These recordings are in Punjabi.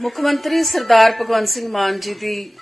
ਮੁੱਖ ਮੰਤਰੀ ਸਰਦਾਰ ਭਗਵੰਤ ਸਿੰਘ ਮਾਨ ਜੀ ਦੀ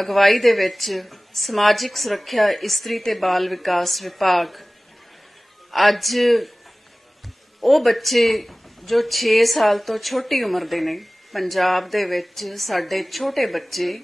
ਅਗਵਾਈ ਦੇ ਵਿੱਚ ਸਮਾਜਿਕ ਸੁਰੱਖਿਆ, ਇਸਤਰੀ ਤੇ ਬਾਲ ਵਿਕਾਸ ਵਿਭਾਗ। ਅੱਜ ਉਹ ਬੱਚੇ ਜੋ 6 ਸਾਲ ਤੋਂ ਛੋਟੀ ਉਮਰ ਦੇ ਨੇ, ਪੰਜਾਬ ਦੇ ਵਿੱਚ ਸਾਡੇ ਛੋਟੇ ਬੱਚੇ,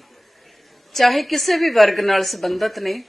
ਚਾਹੇ ਕਿਸੇ ਵੀ ਵਰਗ ਨਾਲ ਸੰਬੰਧਿਤ ਨੇ,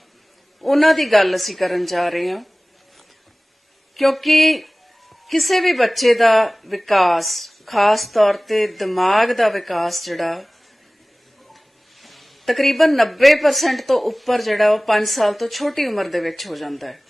ਉਹਨਾਂ ਦੀ ਗੱਲ ਅਸੀਂ ਕਰਨ ਜਾ ਰਹੇ ਹਾਂ। ਕਿਉਂਕਿ ਕਿਸੇ ਵੀ ਬੱਚੇ ਦਾ ਵਿਕਾਸ ਖਾਸ ਤੌਰ ਤੇ ਦਿਮਾਗ ਦਾ ਵਿਕਾਸ ਜਿਹੜਾ, ਤਕਰੀਬਨ 90% ਤੋਂ ਉੱਪਰ ਜਿਹੜਾ ਉਹ 5 ਸਾਲ ਤੋਂ ਛੋਟੀ ਉਮਰ ਦੇ ਵਿੱਚ ਹੋ ਜਾਂਦਾ ਹੈ।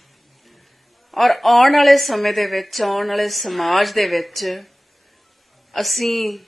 ਔਰ ਆਉਣ ਵਾਲੇ ਸਮੇਂ ਦੇ ਵਿੱਚ, ਆਉਣ ਵਾਲੇ ਸਮਾਜ ਦੇ ਵਿੱਚ ਅਸੀਂ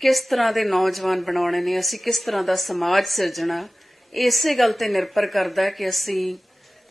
ਕਿਸ ਤਰ੍ਹਾਂ ਦੇ ਨੌਜਵਾਨ ਬਣਾਉਣੇ ਨੇ, ਅਸੀਂ ਕਿਸ ਤਰ੍ਹਾਂ ਦਾ ਸਮਾਜ ਸਿਰਜਣਾ, ਇਸੇ ਗੱਲ ਤੇ ਨਿਰਭਰ ਕਰਦਾ ਹੈ ਕਿ ਅਸੀਂ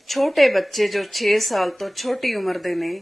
ਛੋਟੇ ਬੱਚੇ ਜੋ 6 ਸਾਲ ਤੋਂ ਛੋਟੀ ਉਮਰ ਦੇ ਨੇ,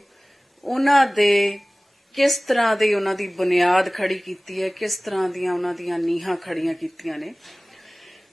ਉਹਨਾਂ ਦੇ ਕਿਸ ਤਰ੍ਹਾਂ ਦੀ ਉਹਨਾਂ ਦੀ ਬੁਨਿਆਦ ਖੜੀ ਕੀਤੀ ਹੈ, ਕਿਸ ਤਰ੍ਹਾਂ ਦੀਆਂ ਉਹਨਾਂ ਦੀਆਂ ਨੀਹਾਂ ਖੜੀਆਂ ਕੀਤੀਆਂ ਨੇ।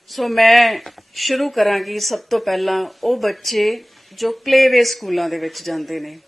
ਸੋ ਮੈਂ ਸ਼ੁਰੂ ਕਰਾਂਗੀ, ਸਭ ਤੋਂ ਪਹਿਲਾਂ ਉਹ ਬੱਚੇ ਜੋ ਪਲੇਵੇ ਸਕੂਲਾਂ ਦੇ ਵਿੱਚ ਜਾਂਦੇ ਨੇ।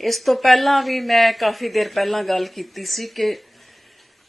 ਇਸ ਤੋਂ ਪਹਿਲਾਂ ਵੀ ਮੈਂ ਕਾਫੀ ਦੇਰ ਪਹਿਲਾਂ ਗੱਲ ਕੀਤੀ ਸੀ ਕਿ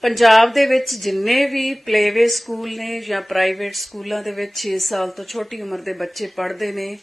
ਪੰਜਾਬ ਦੇ ਵਿੱਚ ਜਿੰਨੇ ਵੀ ਪਲੇਵੇ ਸਕੂਲ ਨੇ ਜਾਂ ਪ੍ਰਾਈਵੇਟ ਸਕੂਲਾਂ ਦੇ ਵਿੱਚ 6 ਸਾਲ ਤੋਂ ਛੋਟੀ ਉਮਰ ਦੇ ਬੱਚੇ ਪੜ੍ਹਦੇ ਨੇ,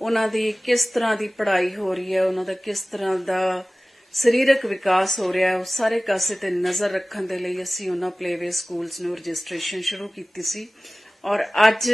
ਉਹਨਾਂ ਦੀ ਕਿਸ ਤਰ੍ਹਾਂ ਦੀ ਪੜ੍ਹਾਈ ਹੋ ਰਹੀ ਹੈ, ਉਹਨਾਂ ਦਾ ਕਿਸ ਤਰ੍ਹਾਂ ਦਾ ਸਰੀਰਕ ਵਿਕਾਸ ਹੋ ਰਿਹਾ ਹੈ ਉਸ ਸਾਰੇ ਕਾਸੇ ਤੇ ਨਜ਼ਰ ਰੱਖਣ ਦੇ ਲਈ ਅਸੀਂ ਉਹਨਾਂ ਪਲੇਵੇ ਸਕੂਲਸ ਨੂੰ ਰਜਿਸਟ੍ਰੇਸ਼ਨ ਸ਼ੁਰੂ ਕੀਤੀ ਸੀ। ਔਰ ਅੱਜ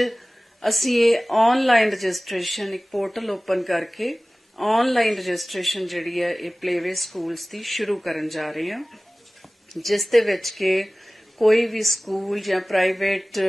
ਅਸੀਂ ਇਹ ਆਨਲਾਈਨ ਰਜਿਸਟ੍ਰੇਸ਼ਨ, ਇੱਕ ਪੋਰਟਲ ਓਪਨ ਕਰਕੇ ਆਨਲਾਈਨ ਰਜਿਸਟ੍ਰੇਸ਼ਨ ਜਿਹੜੀ ਹੈ, ਇਹ ਪਲੇਵੇ ਸਕੂਲਸ ਦੀ ਸ਼ੁਰੂ ਕਰਨ ਜਾ ਰਹੇ ਹਾਂ। ਜਿਸ ਦੇ ਵਿੱਚ ਕਿ ਕੋਈ ਵੀ ਸਕੂਲ ਜਾਂ ਪ੍ਰਾਈਵੇਟ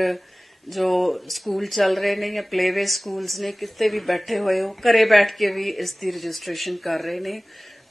ਜੋ ਸਕੂਲ ਚੱਲ ਰਹੇ ਨੇ ਜਾਂ ਪਲੇਵੇ ਸਕੂਲਸ ਨੇ ਕਿਤੇ ਵੀ ਬੈਠੇ ਹੋਏ ਹੋ ਘਰੇ ਬੈਠ ਕੇ ਵੀ ਇਸ ਦੀ ਰਜਿਸਟ੍ਰੇਸ਼ਨ ਕਰ ਰਹੇ ਨੇ।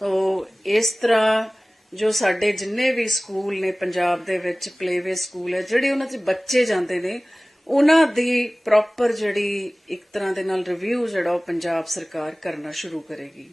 ਤੋ ਇਸ ਤਰ੍ਹਾਂ ਜੋ ਸਾਡੇ ਜਿੰਨੇ ਵੀ ਸਕੂਲ ਨੇ ਪੰਜਾਬ ਦੇ ਵਿੱਚ ਪਲੇਵੇ ਸਕੂਲ ਹੈ, ਜਿਹੜੇ ਉਹਨਾਂ 'ਚ ਬੱਚੇ ਜਾਂਦੇ ਨੇ, ਉਹਨਾਂ ਦੀ ਪ੍ਰੋਪਰ ਜਿਹੜੀ ਇੱਕ ਤਰ੍ਹਾਂ ਦੇ ਨਾਲ ਰਿਵਿਊ ਜਿਹੜਾ ਉਹ ਪੰਜਾਬ ਸਰਕਾਰ ਕਰਨਾ ਸ਼ੁਰੂ ਕਰੇਗੀ।